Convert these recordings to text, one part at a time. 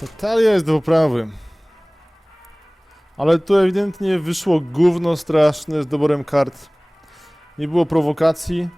Ta talia jest do poprawy. Ale tu ewidentnie wyszło gówno straszne z doborem kart. Nie było prowokacji.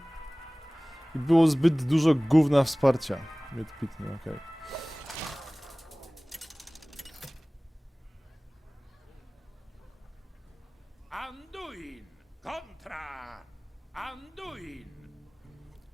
I było zbyt dużo gówna wsparcia. Wytpitnie, okej. Anduin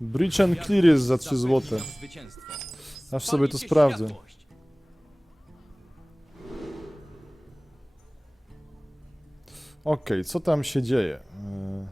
Breach and Clear jest za 3 złote. Zwycięstwo. Aż sobie to sprawdzę. Okej, co tam się dzieje? Yy.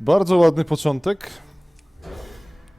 Bardzo ładny początek.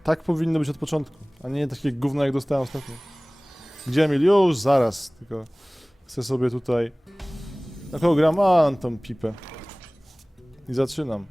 Tak powinno być od początku, a nie takie gówno jak dostałem ostatnio. Gdzie Emil? Już, zaraz, tylko chcę sobie tutaj... Na kogo gram? A, tą pipę. I zaczynam.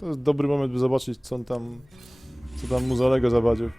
To jest dobry moment, by zobaczyć, co on tam... Co tam mu zalega za badziew.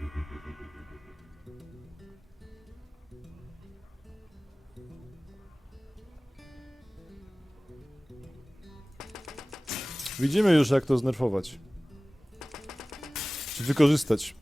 Widzimy już, jak to znerfować. Czy wykorzystać.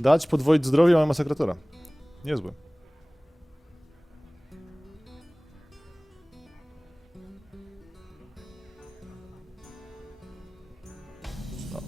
Dać, podwoić zdrowie, mamy masakratora. Niezłe. No.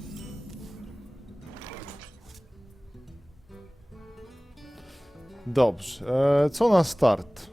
Dobrze. E, co na start?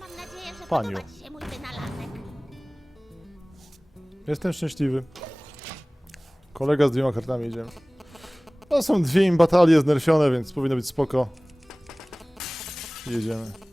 Mam nadzieję, że Paniu. podoba ci się mój wynalazek. Jestem szczęśliwy. Kolega z dwiema kartami idziemy. No są dwie im batalie znerfione, więc powinno być spoko. Jedziemy.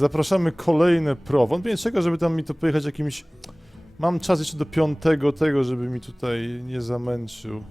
Zapraszamy kolejne pro. Wątpię czego, żeby tam mi to pojechać jakimś... Mam czas jeszcze do piątego tego, żeby mi tutaj nie zamęczył.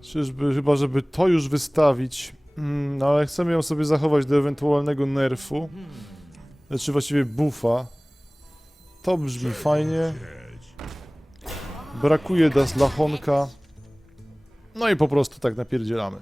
Czyżby, chyba żeby to już wystawić, mm, no ale chcemy ją sobie zachować do ewentualnego nerfu, znaczy właściwie buffa. To brzmi fajnie. Brakuje das lachonka. No i po prostu tak napierdzielamy.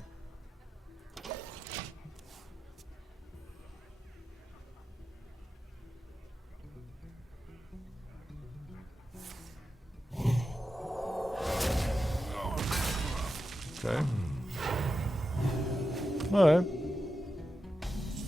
No.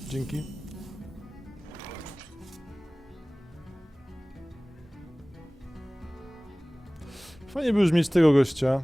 Dzięki. Fajnie by już mieć tego gościa.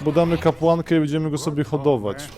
Bo damy kapłankę i będziemy go sobie hodować.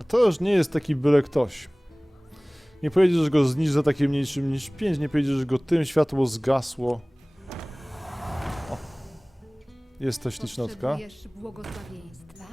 A To już nie jest taki byle ktoś. Nie powiedziesz, że go znisz za takie mniejszym niż 5, nie powiedziesz, że go tym światło zgasło. O. Jest to ślicznotka. Potrzebujesz błogosławieństwa?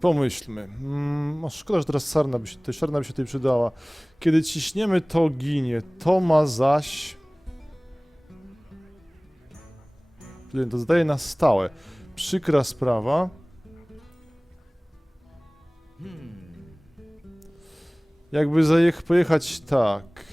Pomyślmy. Mm, o, szkoda, że teraz sarna by się, to sarna by się tutaj przydała. Kiedy ciśniemy, to ginie. To ma zaś... Czyli To zdaje na stałe. Przykra sprawa. Jakby zajech, pojechać tak.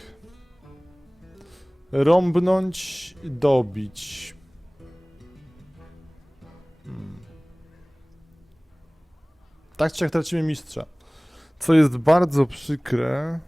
Rąbnąć, dobić. Hmm. Tak czy jak tracimy mistrza. Co jest bardzo przykre.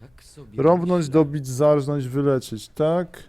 Tak sobie Rąbnąć, myślę. dobić, zarżnąć, wyleczyć, tak?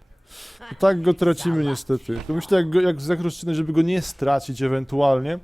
To tak go tracimy niestety. To myślę, jak, go, jak jak rozczynać, żeby go nie stracić ewentualnie.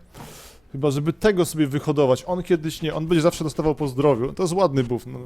Chyba, żeby tego sobie wyhodować. On kiedyś nie, on będzie zawsze dostawał po zdrowiu. To jest ładny buff, no,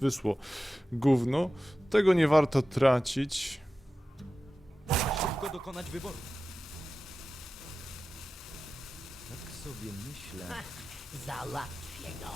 wyszło gówno. Tego nie warto tracić. Szybko dokonać wyboru. Tak sobie myślę. Załatwię go.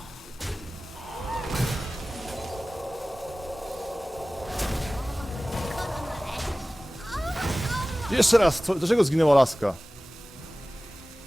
Jeszcze raz, co, dlaczego zginęła laska?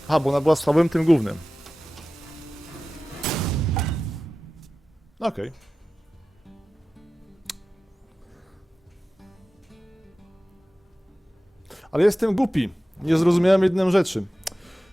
A, bo ona była słabym tym głównym. Okej. Ale jestem głupi. Nie zrozumiałem jednej rzeczy.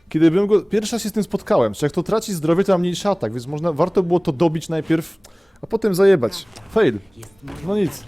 Kiedy bym go pierwszy raz się z tym spotkałem, że jak to traci zdrowie, to ma mniejszy atak, więc można, warto było to dobić najpierw, a potem zajebać. Fail. No nic.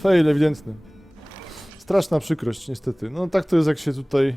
Fail ewidentny. Straszna przykrość, niestety. No tak to jest, jak się tutaj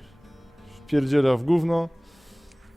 wpierdziela w gówno.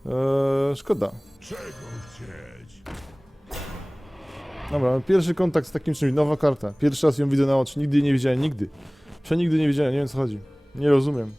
Eee, szkoda. Czego chcieć? Dobra, pierwszy kontakt z takim czymś, nowa karta. Pierwszy raz ją widzę na oczy, nigdy jej nie widziałem, nigdy. Przenigdy nie widziałem, nie wiem co chodzi. Nie rozumiem.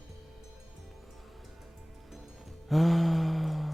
Eee.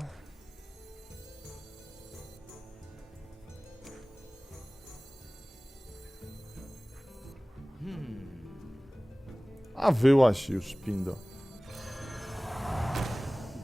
A wyłaś już, Pindo.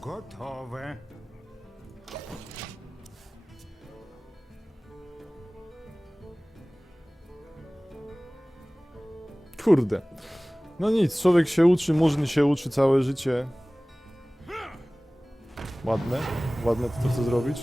Gotowe. Kurde. No nic, człowiek się uczy, murzyn się uczy całe życie. Ładne, ładne to, co chce zrobić.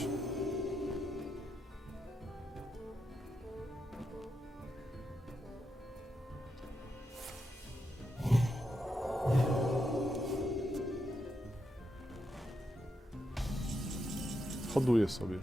Hoduję sobie.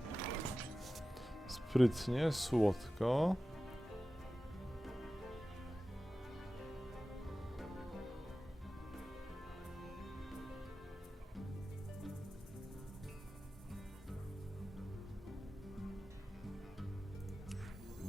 Sprytnie, słodko.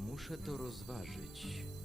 Muszę to rozważyć.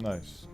Nice.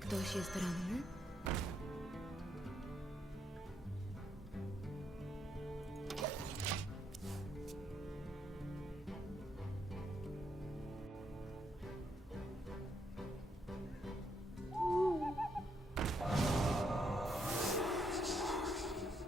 Ktoś jest ranny?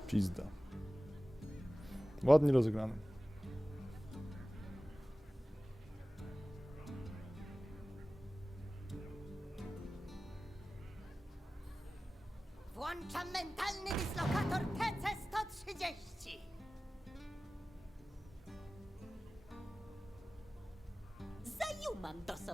Pizda. Ładnie rozegrany.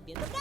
Sobie, dobra?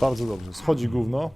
Bardzo dobrze. Schodzi gówno.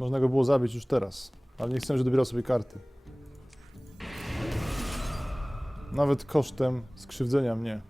Można go było zabić już teraz, ale nie chcę, żeby dobierał sobie karty. Nawet kosztem skrzywdzenia mnie.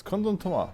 Skąd on to ma?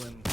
Island